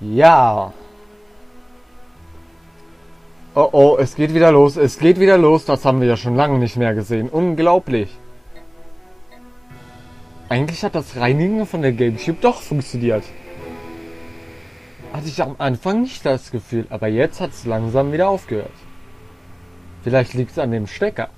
Ja. Oh oh, es geht wieder los, es geht wieder los. Das haben wir ja schon lange nicht mehr gesehen. Unglaublich. Eigentlich hat das Reinigen von der Gamecube doch funktioniert. Hatte ich am Anfang nicht das Gefühl, aber jetzt hat es langsam wieder aufgehört. Vielleicht liegt es an dem Stecker.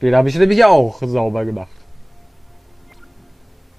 Den habe ich nämlich auch sauber gemacht.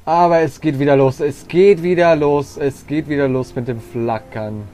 Aber es geht wieder los, es geht wieder los, es geht wieder los mit dem Flackern.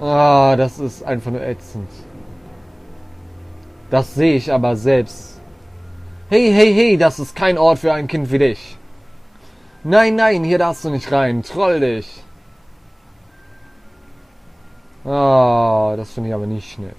Ah, das ist einfach nur ätzend. Das sehe ich aber selbst. Hey, hey, hey, das ist kein Ort für ein Kind wie dich. Nein, nein, hier darfst du nicht rein. Troll dich. Ah, das finde ich aber nicht nett.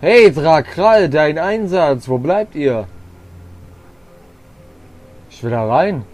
Hey, Drakral, dein Einsatz. Wo bleibt ihr? Ich will da rein.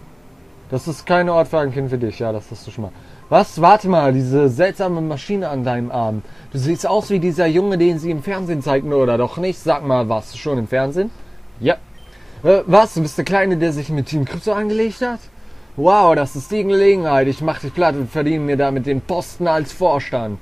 Das ist kein Ort für ein Kind wie dich. Ja, das hast du schon mal. Was? Warte mal, diese seltsame Maschine an deinem Arm. Du siehst aus wie dieser Junge, den sie im Fernsehen zeigten, oder doch nicht? Sag mal, warst du schon im Fernsehen? Ja, äh, was? Du bist der Kleine, der sich mit Team Krypto angelegt hat? Wow, das ist die Gelegenheit. Ich mach dich platt und verdiene mir damit den Posten als Vorstand.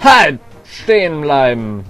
Halt! Stehen bleiben!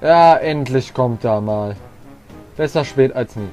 Ja, endlich kommt er mal. Besser spät als nie.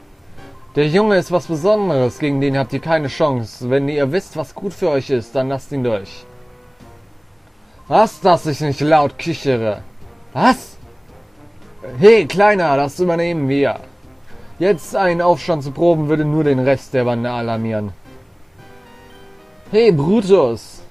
Der Junge ist was Besonderes, gegen den habt ihr keine Chance. Wenn ihr wisst, was gut für euch ist, dann lasst ihn durch. Was, dass ich nicht laut kichere? Was? Hey, Kleiner, das übernehmen wir. Jetzt einen Aufstand zu proben, würde nur den Rest der Bande alarmieren. Hey, Brutus.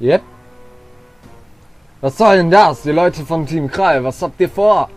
Yep. Was soll denn das? Die Leute vom Team Krall, was habt ihr vor?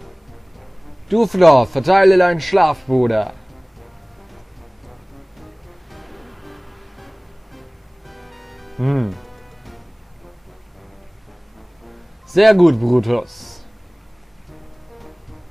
Du, Flor, verteile deinen Schlafbruder. Hm. Sehr gut, Brutus.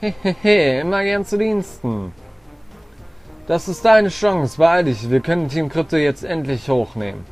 Hehehe, immer gern zu Diensten. Das ist deine Chance, beeil dich. Wir können Team Krypto jetzt endlich hochnehmen.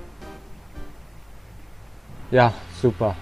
Ja, super.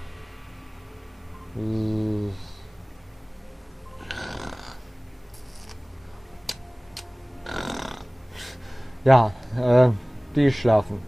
Ja, äh, die schlafen.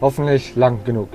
Hoffentlich lang genug.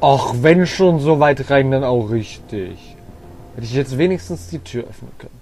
Ach, wenn schon so weit rein, dann auch richtig. Hätte ich jetzt wenigstens die Tür öffnen können.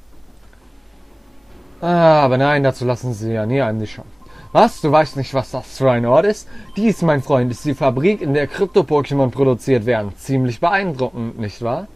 Ah, aber nein, dazu lassen sie ja nie an die schauen. Was? Du weißt nicht, was das für ein Ort ist? Dies, mein Freund, ist die Fabrik, in der Krypto-Pokémon produziert werden. Ziemlich beeindruckend, nicht wahr?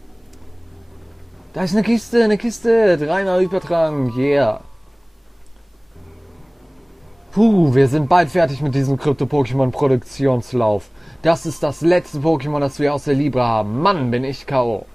Da ist eine Kiste, eine Kiste. Dreimal übertragen. Yeah. Puh, wir sind bald fertig mit diesem Krypto-Pokémon-Produktionslauf. Das ist das letzte Pokémon, das wir aus der Libre haben. Mann, bin ich K.O.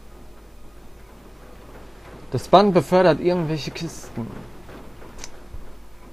Das Band befördert irgendwelche Kisten.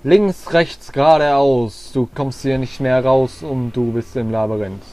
Links, rechts, geradeaus. Du kommst hier nicht mehr raus und du bist im Labyrinth.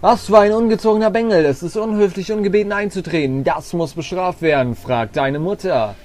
Was für ein ungezogener Bengel. Es ist unhöflich, ungebeten einzutreten. Das muss bestraft werden, fragt deine Mutter.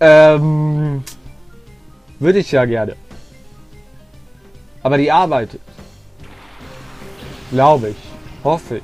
Ähm, würde ich ja gerne. Aber die arbeitet. Glaube ich. Hoffe ich.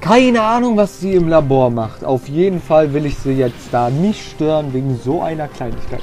Keine Ahnung, was sie im Labor macht. Auf jeden Fall will ich sie jetzt da nicht stören wegen so einer Kleinigkeit.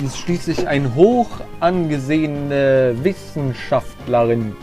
Sie ist schließlich eine hoch angesehene Wissenschaftlerin.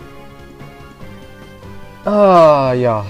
Ah, ja.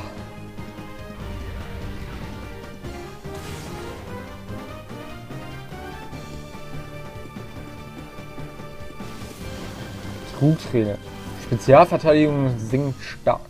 Trugtrainer. Spezialverteidigung sinkt stark.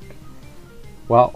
Wow.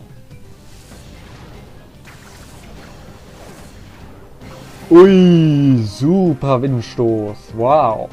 Ui, super Windstoß. Wow.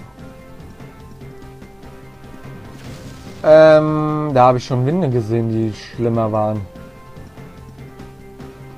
Ähm, da habe ich schon Winde gesehen, die schlimmer waren.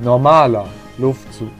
Normaler Luftzug.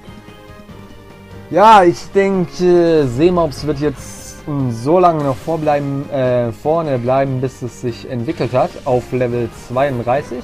Ja, ich denke, Seemops wird jetzt so lange noch vorbleiben, äh, vorne bleiben, bis es sich entwickelt hat auf Level 32.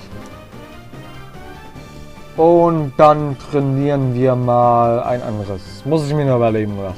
Und dann trainieren wir mal ein anderes. Muss ich mir nur überlegen was.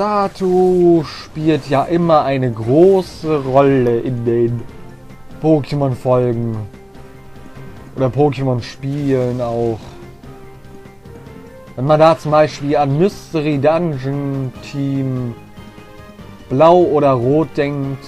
Xatu spielt ja immer eine große Rolle in den Pokémon-Folgen. Oder Pokémon-Spielen auch. Wenn man da zum Beispiel an Mystery Dungeon Team Blau oder Rot denkt.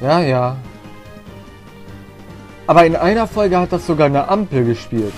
Ja, ja. Aber in einer Folge hat das sogar eine Ampel gespielt.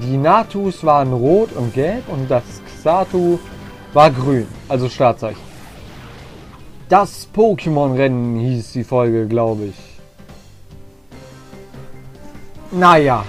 Die Natus waren rot und gelb und das Xatu war grün, also Startzeichen. Das Pokémon-Rennen hieß die Folge, glaube ich. Naja,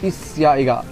ist ja egal.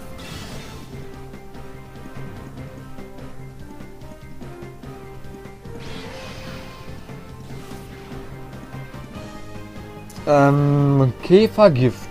Ähm, Käfergift.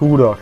Hudox.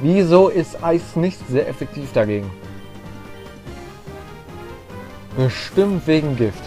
Wieso ist Eis nicht sehr effektiv dagegen? Bestimmt wegen Gift.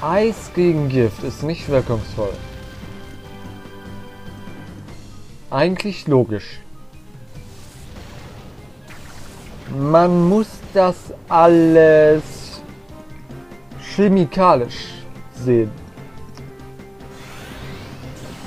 Eis gegen Gift ist nicht wirkungsvoll. Eigentlich logisch. Man muss das alles chemikalisch sehen.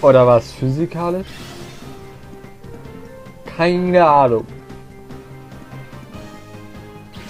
Oder was physikalisch? Keine Ahnung.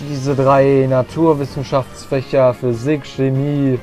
Diese drei Naturwissenschaftsfächer, Physik, Chemie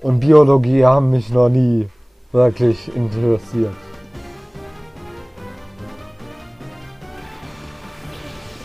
und Biologie haben mich noch nie wirklich interessiert.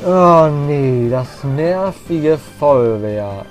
Oh nee, das nervige Vollwert.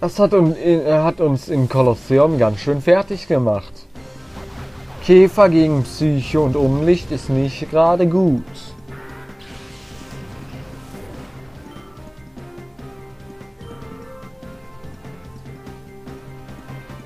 Das hat, hat uns in Kolosseum ganz schön fertig gemacht. Käfer gegen Psyche und Umlicht ist nicht gerade gut.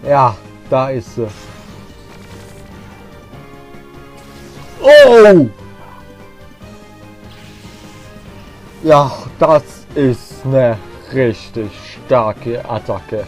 Ja, da ist sie. Oh! Ja, das ist eine richtig starke Attacke.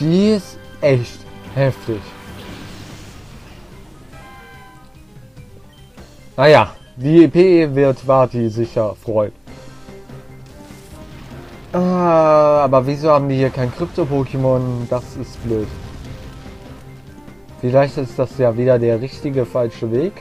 Die ist echt heftig. Naja, die EP wird Vati sicher freuen. Ah, aber wieso haben die hier kein Krypto-Pokémon? Das ist blöd. Vielleicht ist das ja wieder der richtige falsche Weg,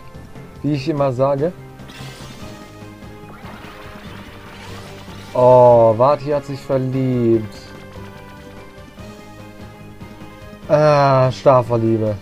wie ich immer sage. Oh, Vati hat sich verliebt. Ah, Starverliebe.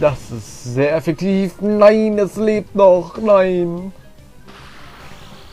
Das ist sehr effektiv. Nein, es lebt noch. Nein.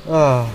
Ah.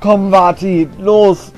Komm, Vati, los.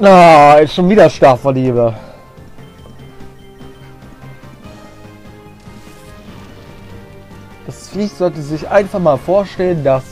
Ah, ist schon wieder Starverliebe. Das Viech sollte sich einfach mal vorstellen, dass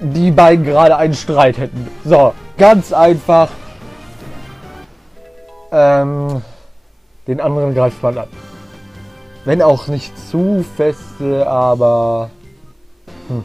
die beiden gerade einen Streit hätten. So, ganz einfach. Ähm, den anderen greift man an. Wenn auch nicht zu feste, aber hm,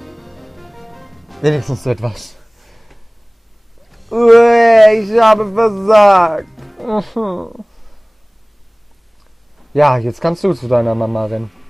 wenigstens etwas. Ich habe versagt. Ja, jetzt kannst du zu deiner Mama rennen.